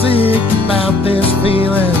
sick about this feeling.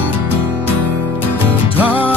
Talking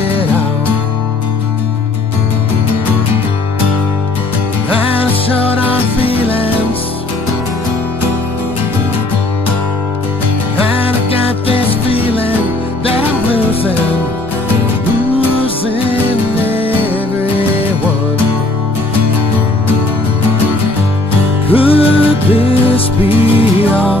Could this be all?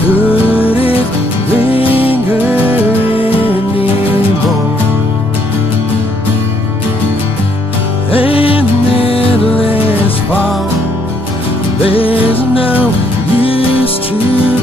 Could it linger anymore? An endless fall. There's no use to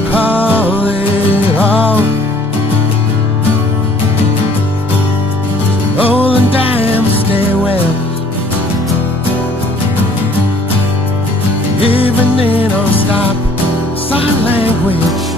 call it off. Rolling down the stairwells, evening on stop, sign language.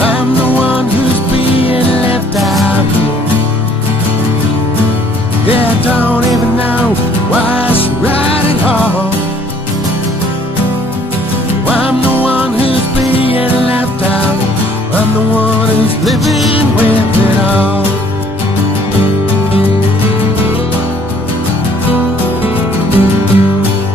I'm the one who's being left out here. Yeah, don't